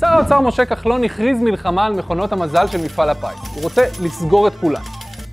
שר האוצר משה כחלון הכריז מלחמה על מכונות המזל של מפעל הפיס. הוא רוצה לסגור את כולן.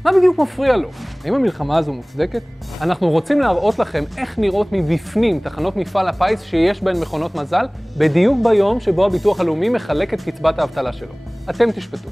מה בדיוק מפריע לו? האם המלחמה הזו מוצדקת? אנחנו רוצים להראות לכם איך נראות מבפנים תחנות מפעל הפיס שיש בהן מכונות מזל, בדיוק ביום שבו הביטוח הלאומי מחלק את קצבת האבטלה שלו. אתם תשפטו.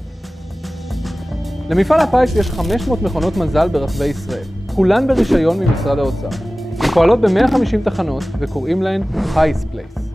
למפעל הפיס יש 500 מכונות מזל ברחבי ישראל, כולן ברישיון ממשרד האוצר. הן פועלות ב-150 תחנות וקוראים להן פייס פלייס.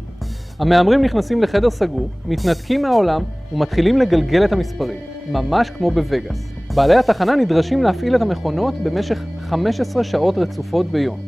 המהמרים נכנסים לחדר סגור, מתנתקים מהעולם ומתחילים לגלגל את המספרים, ממש כמו בווגאס. בעלי התחנה נדרשים להפעיל את המכונות במשך 15 שעות רצופות ביום.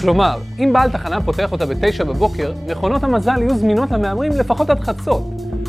כלומר, אם בעל תחנה פותח אותה ב-9 בבוקר, מכונות המזל יהיו זמינות למהמרים לפחות עד חצות.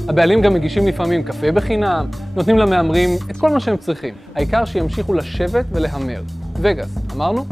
הבעלים גם מגישים לפעמים קפה בחינם, נותנים למהמרים את כל מה שהם צריכים. העיקר שימשיכו לשבת ולהמר. וגאס, אמרנו?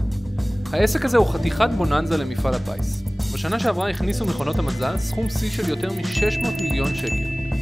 העסק הזה הוא חתיכת בוננזה למפעל הפיס. בשנה שעברה הכניסו מכונות המזל סכום שיא של יותר מ-600 מיליון שקל.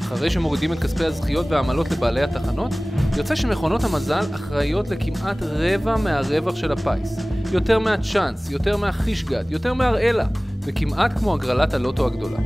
אחרי שמורידים את כספי הזכיות והעמלות לבעלי התחנות, יוצא שמכונות המזל אחראיות לכמעט רבע מהרווח של הפיס. יותר מהצ'אנס, יותר מהחישגת, יותר מהראלה, וכמעט כמו הגרלת הלוטו הגדולה.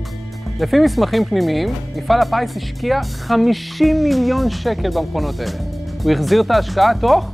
לפי מסמכים פנימיים, מפעל הפיס השקיע 50 מיליון שקל במכונות האלה. הוא החזיר את ההשקעה תוך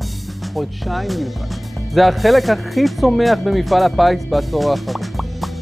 חודשיים בלבד. זה החלק הכי צומח במפעל הפיס בעשור האחרון.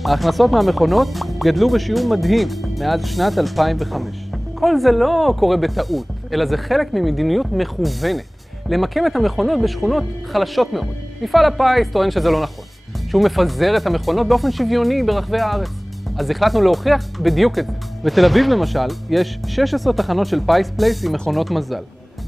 ההכנסות מהמכונות גדלו בשיעור מדהים מאז שנת 2005. כל זה לא קורה בטעות, אלא זה חלק ממדיניות מכוונת. למקם את המכונות בשכונות חלשות מאוד. מפעל הפיס טוען שזה לא נכון, שהוא מפזר את המכונות באופן שוויוני ברחבי הארץ. אז החלטנו להוכיח בדיוק את זה. בתל אביב למשל, יש 16 תחנות של פייס פלייס עם מכונות מזל.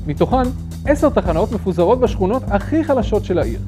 מתוכן, 10 תחנות מפוזרות בשכונות הכי חלשות של העיר.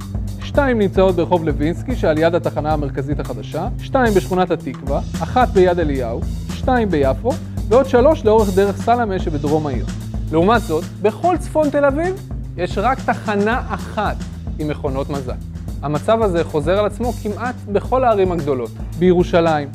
שתיים נמצאות ברחוב לוינסקי שעל יד התחנה המרכזית החדשה, שתיים בשכונת התקווה, אחת ביד אליהו, שתיים ביפו, ועוד שלוש לאורך דרך סלמה שבדרום העיר. לעומת זאת, בכל צפון תל אביב יש רק תחנה אחת עם מכונות מזל. המצב הזה חוזר על עצמו כמעט בכל הערים הגדולות. בירושלים,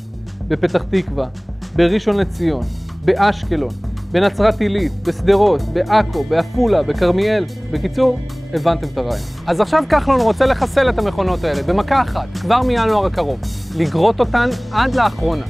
בפתח תקווה, בראשון לציון, באשקלון, בנצרת עילית, בשדרות, בעכו, בעפולה, בכרמיאל. בקיצור, הבנתם את הרעיון. אז עכשיו כחלון רוצה לחסל את המכונות האלה במכה אחת, כבר מינואר הקרוב. לגרות אותן עד לאחרונה.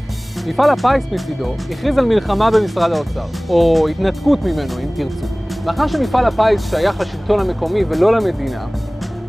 מפעל הפיס מצידו הכריז על מלחמה במשרד האוצר, או התנתקות ממנו אם תרצו. מאחר שמפעל הפיס שייך לשלטון המקומי ולא למדינה,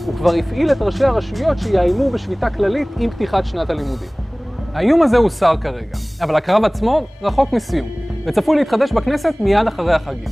הוא כבר הפעיל את ראשי הרשויות שיאיימו בשביתה כללית עם פתיחת שנת הלימודים. האיום הזה הוסר כרגע, אבל הקרב עצמו רחוק מסיום, וצפוי להתחדש בכנסת מיד אחרי החגים.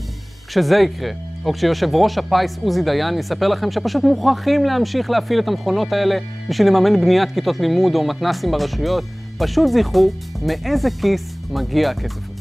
כשזה יקרה, או כשיושב ראש הפיס עוזי דיין יספר לכם שפשוט מוכרחים להמשיך להפעיל את המכונות האלה בשביל לממן בניית כיתות לימוד או מתנסים ברשויות, פשוט זכרו מאיזה כיס מגיע הכסף הזה.